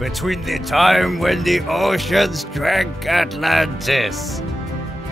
between the time when the oceans drank Atlantis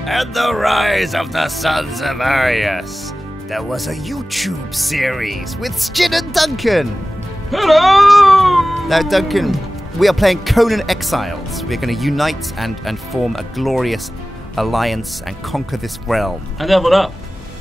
and the rise of the Sons of Aryas. There was a YouTube series with Sjin and Duncan. Hello! Now, Duncan, we are playing Conan Exiles. We're going to unite and, and form a glorious alliance and conquer this realm. I leveled up.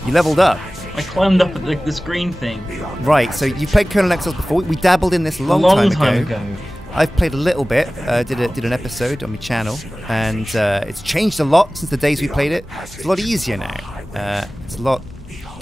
You leveled up. I climbed up at the, this green thing Right, so you played Conan Exiles before. We dabbled in this long, long time, ago. I've played a little bit, uh, did a, did an episode on my channel, and uh, it's changed a lot since the days we played it. It's a lot easier now. Uh, it's a lot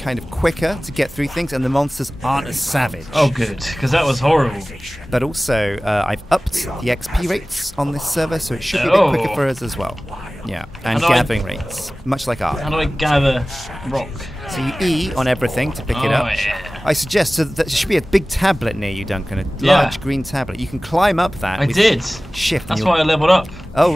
kind of quicker to get through things, and the monsters aren't as savage. Oh, good, because that was horrible. But also, uh, I've upped the XP rates on this server, so it should be a Oh. bit quicker for us as well. Yeah, and How do I- gathering rates, much like ours. How do I gather rock? So you E on everything to pick it Oh, up. yeah. I suggest so that there should be a big tablet near you, Duncan, a Yeah. large green tablet. You can climb up that. I with did. Shift. and That's you'll- why I leveled up. Oh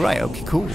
right, okay, cool.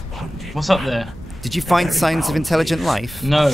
What's up there? Did you find signs of intelligent life? No.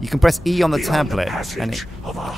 You can press E on the tablet, and it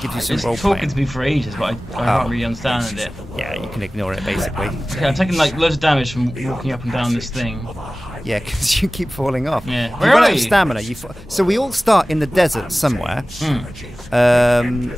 gives you some It's role talking playing. to me for ages, but I, I Oh. can't really understand it. Yeah, you can ignore it basically. Okay, I'm taking like loads of damage from walking up and down this thing. Yeah, because you keep falling off. Yeah. Where You Where run out of you? stamina. You fa- so we all start in the desert somewhere. Hmm. Um,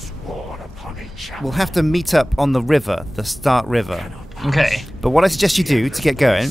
we'll have to meet up on the river, the start river. Okay. But what I suggest you do to get going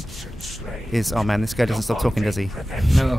is, oh man, this guy doesn't stop talking, does he? No.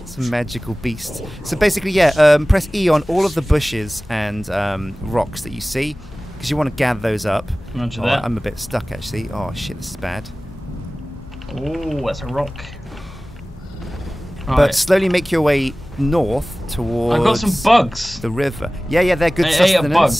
it's a magical beast. So basically, yeah, um, press E on all of the bushes and um, rocks that you see, because you want to gather those up. Roger Oh, that. I'm a bit stuck actually. Oh shit, this is bad. Oh, that's a rock. But Alright. slowly make your way north towards I've got some bugs. the river. Yeah, yeah, they're good I ate a bug.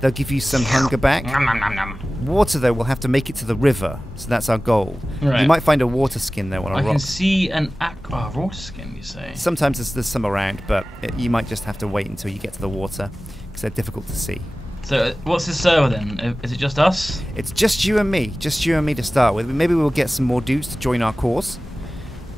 They'll give you some hunger back. Nom, nom, nom, nom. Water though, we'll have to make it to the river, so that's our goal. Right. You might find a water skin though on a I rock. can see an ac- oh, water skin, you say? Sometimes there's, there's some around, but it, you might just have to wait until you get to the water because they're difficult to see. So, uh, what's the server then? Uh, Is it just us? It's just you and me, just you and me to start with. Maybe we'll get some more dudes to join our cause,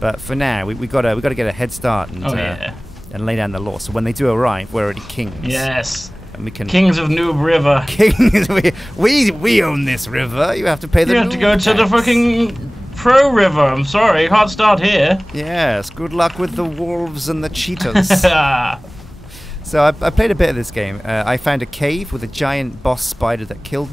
but for now we, we gotta we gotta get a head start and Oh, uh, and lay down the law. So when they do arrive, we're already kings. Yes. And we can Kings of Noob River. kings. we, we we own this river. You have to pay the. You have to go noob to the fucking Pro River. I'm sorry, you can't start here. Yes. Good luck with the wolves and the cheetahs. so I, I played a bit of this game. Uh, I found a cave with a giant boss spider that killed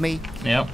me. yep.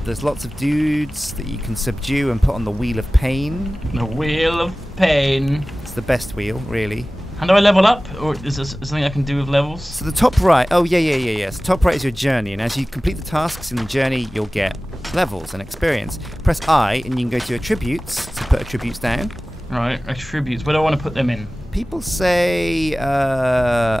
There's lots of dudes that you can subdue and put on the wheel of pain. The Wheel of Pain. It's the best wheel, really. How do I level up? Or is this something I can do with levels? So the top right, oh yeah, yeah, yeah, yeah. So top right is your journey, and as you complete the tasks in the journey, you'll get levels and experience. Press I, and you can go to attributes to put attributes down. Right, attributes. Where do I want to put them in? People say, uh,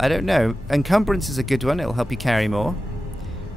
I don't know. Encumbrance is a good one; it'll help you carry more.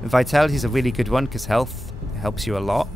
Vitality is a really good one because health helps you a lot.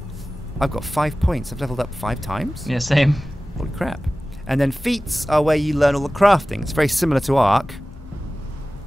I've got five points. I've leveled up five times. Yeah, same. Holy crap! And then feats are where you learn all the crafting. It's very similar to Ark,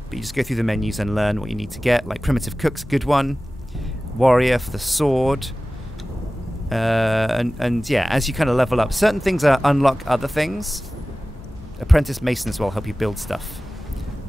but you just go through the menus and learn what you need to get. Like primitive cook's a good one. Warrior for the sword. Uh, and, and yeah, as you kind of level up, certain things are unlock other things. Apprentice masons will help you build stuff,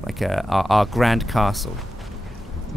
like uh, our, our grand castle.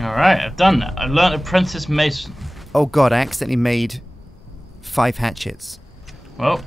Alright, I've done that. I learned Apprentice Mason. Oh god, I accidentally made five hatchets. Well,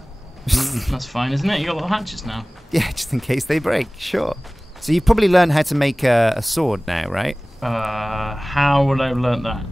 that's fine, isn't it? You got little hatchets now. Yeah, just in case they break, sure. So you've probably learned how to make a, a sword now, right? Uh, how would I have learnt that?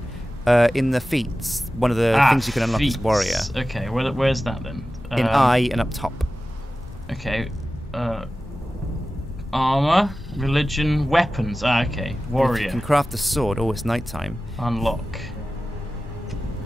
Uh, in the feats, one of the Ah, things you can unlock is feats. warrior. Okay, where, where's that then? In Um, I and up top. Okay. Uh, armor, religion, weapons. Ah, okay. Warrior. You can craft a sword. Oh, it's nighttime. Unlock.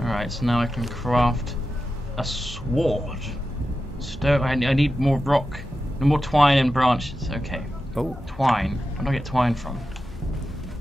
Alright, so now I can craft a sword. Stone. I, I need more rock. No more twine and branches. Okay. Oh, Twine. Where do I get twine from?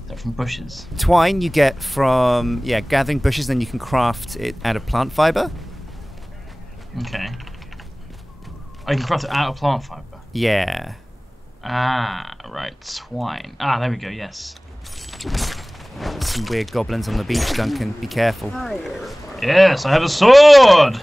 Is that from bushes? twine you get from yeah gathering bushes. Then you can craft it out of plant fiber. Okay. I can craft it out of plant fiber. Yeah. Ah, right. Twine. Ah, there we go. Yes. Some weird goblins on the beach, Duncan. Be careful. Yes, I have a sword.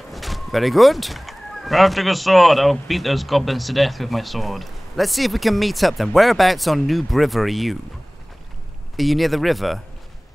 Very good. Crafting a sword. I'll beat those goblins to death with my sword. Let's see if we can meet up then. Whereabouts on New River are you? Are you near the river?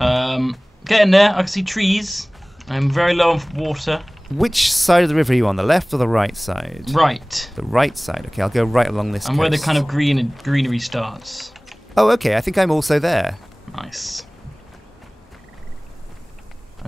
Um, getting there. I can see trees. I'm very low on water. Which side of the river are you on? The left or the right side? Right. The right side. Okay, I'll go right along this. I'm where the kind of green and greenery starts. Oh, okay. I think I'm also there. Nice.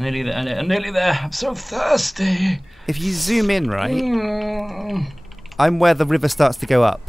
I'm nearly there. I'm nearly there. I'm so thirsty. If you zoom in, right, Mm. I'm where the river starts to go up.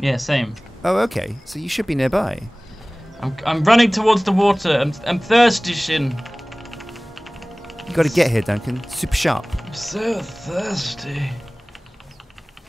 Yeah, same. Oh, okay. So you should be nearby. I'm, I'm running towards the water. I'm, I'm thirsty, Sjin. You got to get here, Duncan. Super sharp. I'm so thirsty.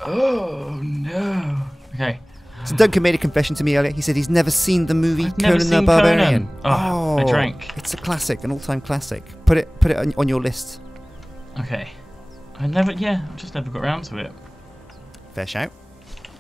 Oh no. Okay. So Duncan made a confession to me earlier. He said he's never seen the movie I've Conan the Barbarian. Conan. Oh, I drank. It's a classic, an all-time classic. Put it, put it on, on your list. Okay. I never. Yeah, I just never got around to it. Fair shout.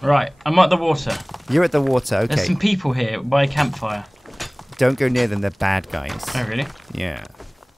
Right. I'm at the water. You're at the water. Okay. There's some people here by a campfire. Don't go near them. They're bad guys. Oh really? Yeah.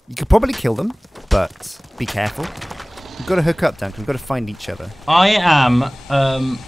You could probably kill them, but be careful. We've got to hook up, Duncan. We've got to find each other. I am. Um.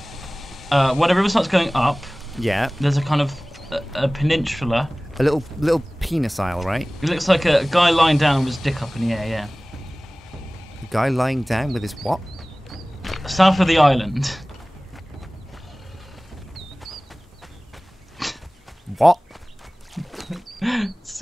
Uh. When the river starts going up, Yeah. there's a kind of a, a peninsula. A little little penis isle, right? It looks like a guy lying down with his dick up in the air. Yeah. A guy lying down with his what? South of the island. What?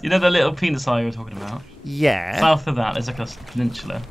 You know the little penis eye you were talking about? Yeah. South of that, there's like a peninsula.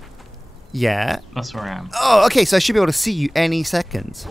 Yeah. That's where I am. Oh, okay. So I should be able to see you any second.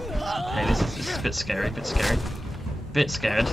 Hey, this is, this is a bit scary, bit scary. Bit scared.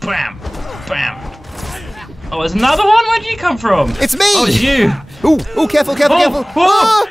Bam! Bam! Oh, there's another one? Where'd you come from? It's me. Oh, it's you! Ooh, ooh, careful, careful, Oh, careful. oh.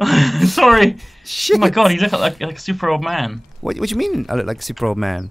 Ah! Sorry. Shit. Oh my god, you look like, like a super old man. What, what do you mean I look like a super old man?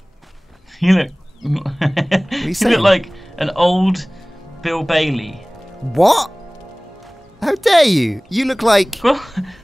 You look. you saying? look like an old Bill Bailey. What? How dare you? You look like. Well,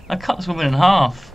I cut this woman in half.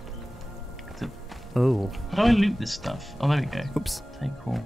Oh. How do I loot this stuff? Oh, there we go. Oops. Take all.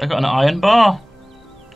I got an iron bar.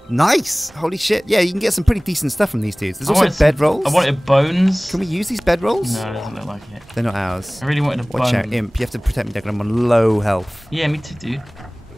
Nice. Holy shit. Yeah, you can get some pretty decent stuff from these dudes. There's I also wanted some- bed rolls. I wanted bones. Can we use these bed rolls? No, it doesn't look like it. They're not ours. I really wanted a Watch bone. out, imp. You have to protect me, Declan. I'm on low health. Yeah, me too, dude.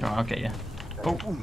Alright, I'll get you. Oh,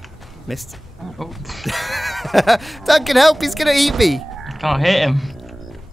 Missed. oh. oh. Duncan, help! He's gonna eat me. I can't hit him.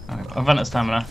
I've run out of stamina.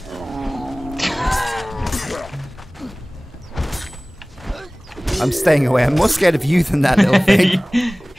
I'm staying away. I'm more scared of you than that little thing.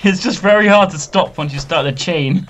it's just very hard to stop once you start the chain.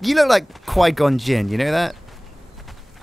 You look like Qui Gon Jinn. You know that?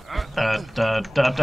Stop that! Stop, stop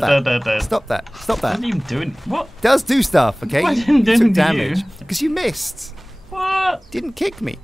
that! Stop that! Stop that! Doesn't even doing what? Does do stuff, okay? Why didn't do took damage because you missed. What? Didn't kick me.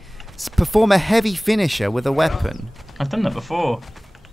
Perform a heavy finisher with a weapon. I've done that before.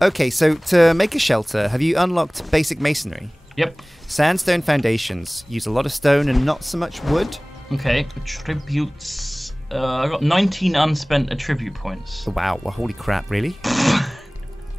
Okay, so to make a shelter, have you unlocked basic masonry? Yep. Sandstone foundations use a lot of stone and not so much wood. Okay. Attributes. Uh, I got 19 unspent attribute points. Oh, wow, well, holy crap, really?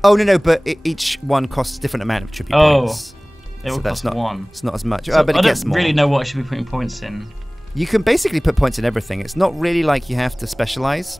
oh no no, but i each one costs a different amount of tribute Oh, points. They so will that's cost not one. it's not as much. So oh, but I it don't gets more. really know what I should be putting points in. You can basically put points in everything. It's not really like you have to specialize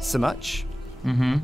so much. Mm-hmm.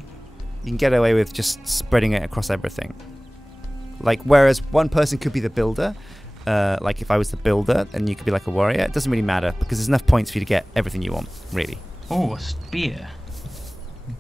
You can get away with just spreading it across everything. Like whereas one person could be the builder, uh, like if I was the builder and you could be like a warrior, it doesn't really matter because there's enough points for you to get everything you want, really. Oh, a spear.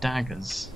Daggers.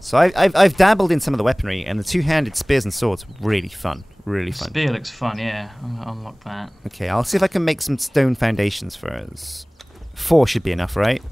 So I, I've I've dabbled in some of the weaponry, and the two-handed spears and swords really fun, really fun. Spear looks fun, yeah. I'm gonna unlock that. Okay, I'll see if I can make some stone foundations for us. Four should be enough, right?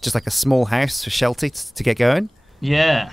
Just like a small house for shelter to get going. Yeah.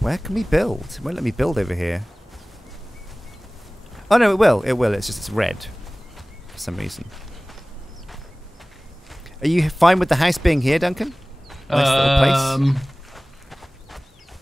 Where can we build? It won't let me build over here. Oh no, it will. It will. It's just it's red for some reason. Are you fine with the house being here, Duncan? Nice little place. Um,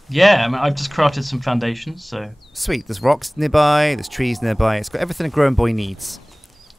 Yeah, I mean, I've just crafted some foundations, so. Sweet. There's rocks nearby. There's trees nearby. It's got everything a growing boy needs.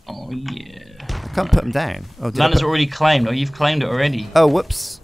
Oh, yeah. I can't put them down. Oh, Land is already claimed. Oh, you've claimed it already. oh, whoops.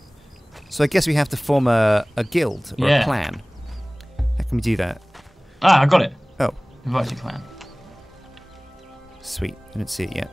So I guess we have to form a, a guild or Yeah. a clan. How can we do that? Ah, I got it. Oh, Invite to clan. sweet. I didn't see it yet.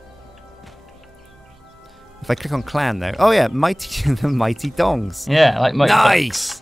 If I click on clan though, oh yeah, mighty the mighty dongs. Yeah, like my. Nice.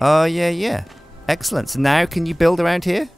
Oh yeah, yeah. Excellent. So now can you build around here?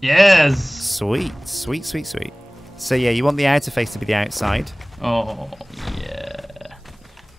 Yes. Sweet, sweet, sweet, sweet. So yeah, you want the outer face to be the outside. Oh, yeah.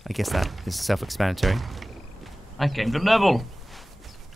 I guess that is self-explanatory. I gained a level.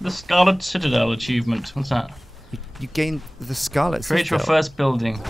The Scarlet Citadel achievement. What's that? You, you gain the Scarlet Citadel. Create your first building.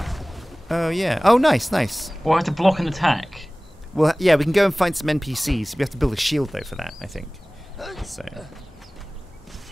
Oh yeah. Oh nice, nice. Or I have to block an attack. Well, yeah, we can go and find some NPCs. We have to build a shield though for that, I think. So,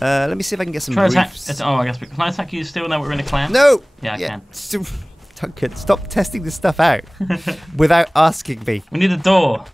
uh, let me see if I can get some Try to attack. roofs. Oh, I guess. we- Can I attack you still now we're in a clan? No. Yeah, I can. can. Stop testing this stuff out without asking me. We need a door.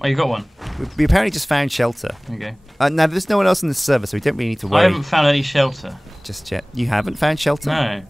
Oh, you got one. We, we apparently just found shelter. There you go. Uh, now, there's no one else in the server, so we don't really need to I worry haven't found any shelter. just yet. You haven't found shelter? No.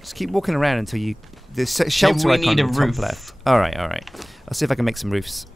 Just keep walking around until you. The s- shelter we icon need a on the top roof. left. All right, all right. I'll see if I can make some roofs.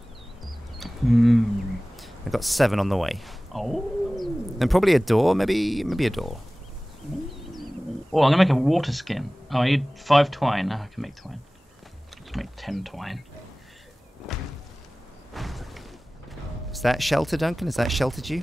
Hmm. I've got seven on the way, Oh. and probably a door. Maybe, maybe a door. Oh, I'm gonna make a water skin. Oh, I need five twine. Oh, I can make twine. Let's make ten twine. Is that shelter, Duncan? Has that sheltered you?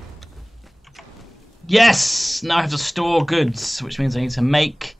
Yes! Now I have to store goods, which means I need to make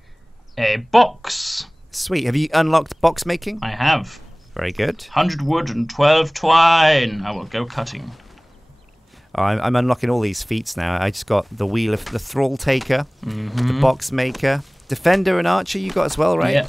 a box. Sweet. Have you unlocked box making? I have Very good. 100 wood and 12 twine. I will go cutting. Oh, I'm, I'm unlocking all these feats now. I just got the wheel of the thrall taker, Mm-hmm. the box maker, defender and archer. You got as well, right? Yeah.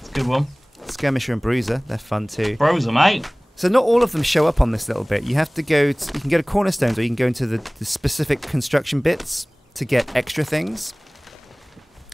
It's a good one. Skirmisher and bruiser. They're fun too. Broser, mate. So not all of them show up on this little bit. You have to go. To, you can go to cornerstones, or you can go into the, the specific construction bits to get extra things.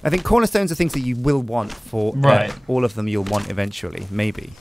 I think cornerstones are things that you will want for uh, all of them. You'll want eventually, maybe,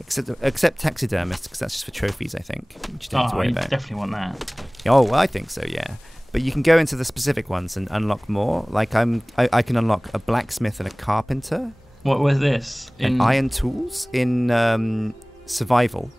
except except taxidermist because that's just for trophies. I think, which you don't have to Oh, worry you about. definitely want that. Oh, well, I think so. Yeah, but you can go into the specific ones and unlock more. Like I'm, I, I can unlock a blacksmith and a carpenter, What was this? and iron tools in um, survival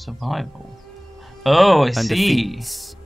Survival. Oh, I and see. defeats.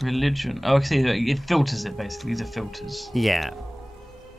Religion. Oh, I see. It filters it, basically. These are filters. Yeah.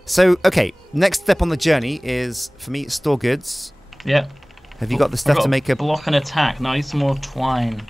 So, okay, next step on the journey is for me store goods. Yep. Have you got the stuff got to make a? block and attack. Now I need some more twine.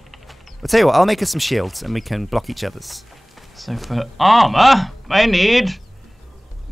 I'll tell you what. I'll make us some shields, and we can block each other's. So for armor, I need.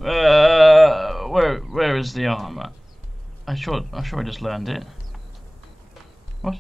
Uh, where where is the armor? I sure I'm sure I just learned it. What?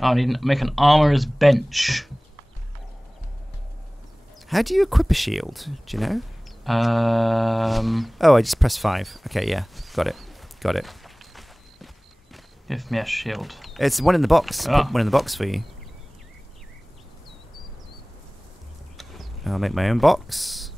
Oh, I need to make an armorer's bench. How do you equip a shield? Do you know? Um, Oh, I just press five. Okay, yeah, got it, got it. give me a shield. It's one in the box. Put one in the box for you. I'll make my own box.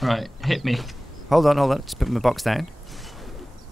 Right, hit me. Hold on, hold on. Just put my box down.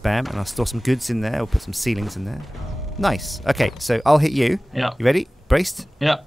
Bam, and I'll store some goods in there. I'll put some ceilings in there. Nice. Okay, so I'll hit you. Yeah, You ready? Braced? yeah,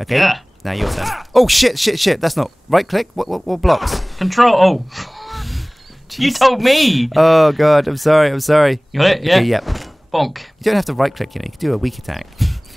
Okay. yeah. Now your turn. Oh shit, shit, shit. That's not right click. What what, what blocks? Control. Oh, you told me. Oh god, I'm sorry, I'm sorry. You got it? Yeah. Okay, yep. Bonk. You don't have to right click, you know, you can do a weak attack.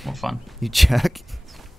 What fun. You jerk.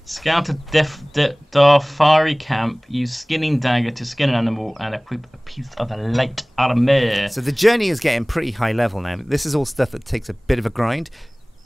Scout a def- de- Darfari camp, use skinning dagger to skin an animal, and equip a piece of a light armor. So the journey is getting pretty high level now. This is all stuff that takes a bit of a grind.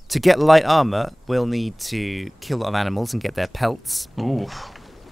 To get light armor, we'll need to kill a lot of animals and get their pelts. Ooh,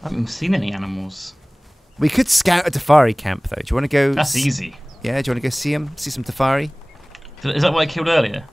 I haven't seen any animals. We could scout a Darfari camp though. Do you want to go? That's easy. Yeah, do you want to go see them? See some Darfari? Is that what I killed earlier?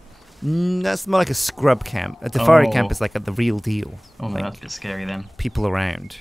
Mm, that's more like a scrub camp. A Darfari Oh. camp is like a, the real deal. Oh Like- that's a bit scary then. People around.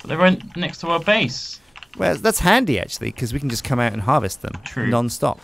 But they're right next to our base. Well, that's handy actually, because we can just come out and harvest them True. non-stop.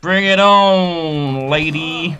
Bring it on, lady.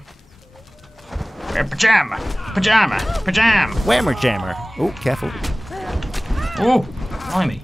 Eh, Pajama, pajama, pajama. Whammer jammer. Oh, careful. Ooh, blimey.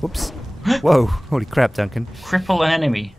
Whoops. Whoa, holy crap, Duncan. Cripple an enemy,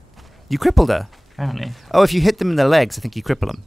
You crippled her. Apparently. Oh, if you hit them in the legs, I think you cripple them.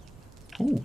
Ooh.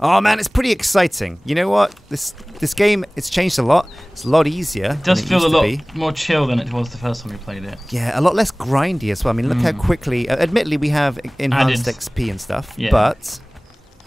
Oh man, it's pretty exciting. You know what? This this game it's changed a lot. It's a lot easier. It does it feel a lot more chill than it was the first time we played it. Yeah, a lot less grindy as well. I mean, look how Mm. quickly. Uh, admittedly, we have enhanced Added- XP and stuff, Yeah. but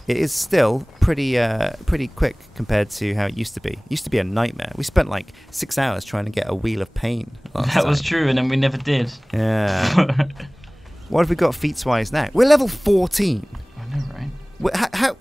it is still pretty uh, pretty quick compared to how it used to be. It used to be a nightmare. We spent like six hours trying to get a wheel of pain. last That was true, and then we never did. Yeah. what have we got feats wise now? We're level fourteen. I know, right? Wh- How, how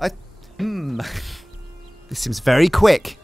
I Hmm. This seems very quick.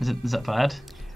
Is, it, is that bad?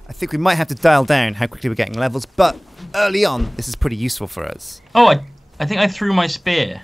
I think we might have to dial down how quickly we're getting levels, but early on, this is pretty useful for us. Oh, I, I think I threw my spear.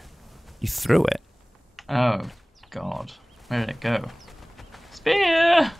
You threw it. Oh, God. Where did it go? Spear!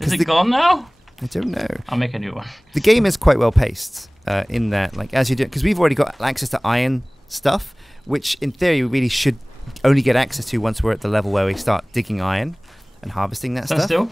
Is it the- gone now? I don't know. I'll make a new one. The game is quite well paced uh, in that, like, as you do, because we've already got access to iron stuff, which in theory we really should only get access to once we're at the level where we start digging iron and harvesting that Stand stuff. still.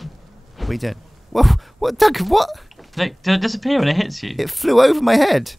We did. Whoa, what, Doug, what? Did it, did it disappear when it hits you? It flew over my head.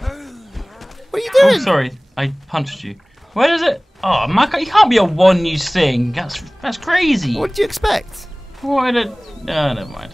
What are you doing? oh, sorry. I punched you. Where does it... Oh, my God, you can't be a one-use thing. That's that's crazy. What do you expect? Why did... No, never mind.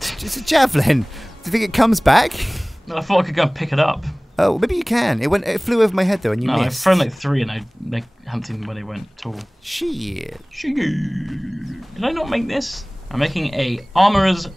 It's a javelin. Do you think it comes back? I thought I could go and pick it up. Oh, maybe you can. It went. It flew over my head though, and you no, I've thrown like three and I like, haven't seen where they went at all. Shit. Did I not make this? I'm making a armorer's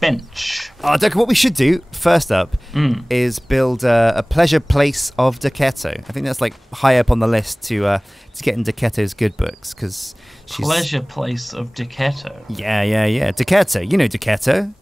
bench. Oh, Doug, what we should do first up Mm. is build uh, a pleasure place of Derketo. I think that's like high up on the list to uh, to get in Derketo's good books because she's. Pleasure place of Derketo. Yeah, yeah, yeah. Derketo. You know Derketo.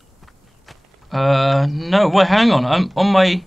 Uh, no, wait, hang on. I'm on my.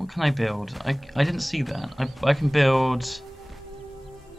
What can I build? I, I didn't see that. I, I can build.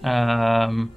Um.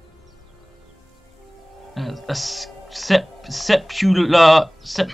A, a s- sep, sepulchre. Sep,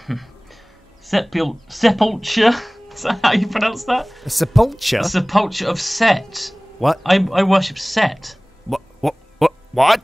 sepul, sepulture. Is that how you pronounce that? A sepulture. A sepulture of Set. what? I, I worship Set. What? What? What? What?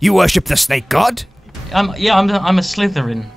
You worship the snake god? I'm, yeah, I'm, a- I'm a Slytherin.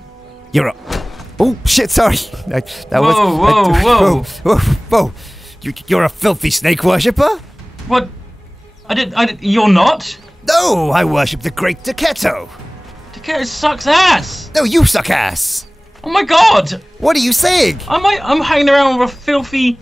You're a. Oh shit! Sorry. I, that was. Whoa, whoa, I- whoa. whoa, whoa, whoa. You, you're a filthy snake worshipper? What? I did. I did. You're not. No, I worship the great Derketo. Derketo sucks ass. No, you suck ass. Oh my god. What are you saying? I'm I'm hanging around with a filthy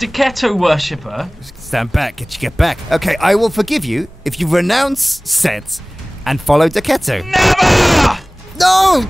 Derketo worshipper. Stand back, get you get back. Okay, I will forgive you if you renounce Set and follow Derketo. Never. No!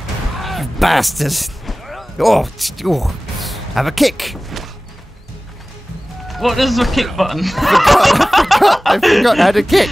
Bastard! Oh, oh, have a kick. What is the kick button? I forgot how to kick.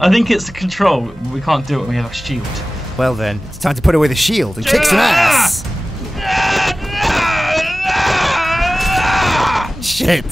I think it's the control. We can't do it when we have a shield. Well then, it's time to put away the shield and kick some ass. Shit.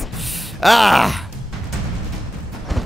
Ah,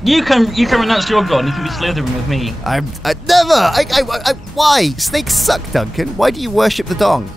You can you can renounce your god. and You can be Slytherin with me. I'm I, never. I, I, I, why? Snakes suck, Duncan. Why do you worship the dong?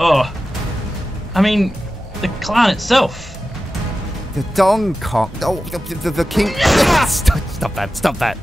Oh, I mean, the clan itself. The dong cock. Oh, the, the, the king. stop, stop that. Stop that.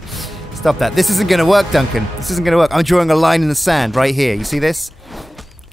Stop that. This isn't going to work, Duncan. This isn't going to work. I'm drawing a line in the sand right here. You see this?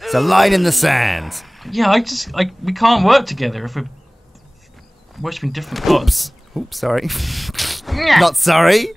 It's a line in the sand. Yeah, I just like we can't work together if we're worshiping different gods. Oops. Oops. Sorry. Not sorry.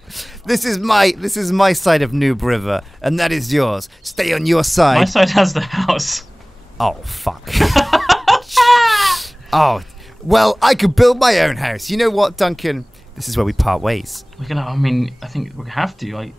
This is my this is my side of Noob River, and that is yours. Stay on your side. My side. side has the house. Oh fuck. oh. Well, I could build my own house. You know what, Duncan? This is where we part ways. We're gonna. I mean, I think we have to. I.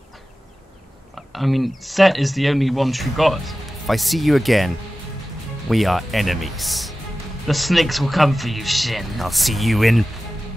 I mean, Set is the only one true god. If I see you again, we are enemies. The snakes will come for you, Sjin. I'll see you in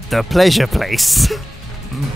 the pleasure place. Mm,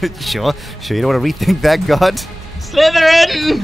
actually. sure, sure you don't want to rethink that, God? Slytherin!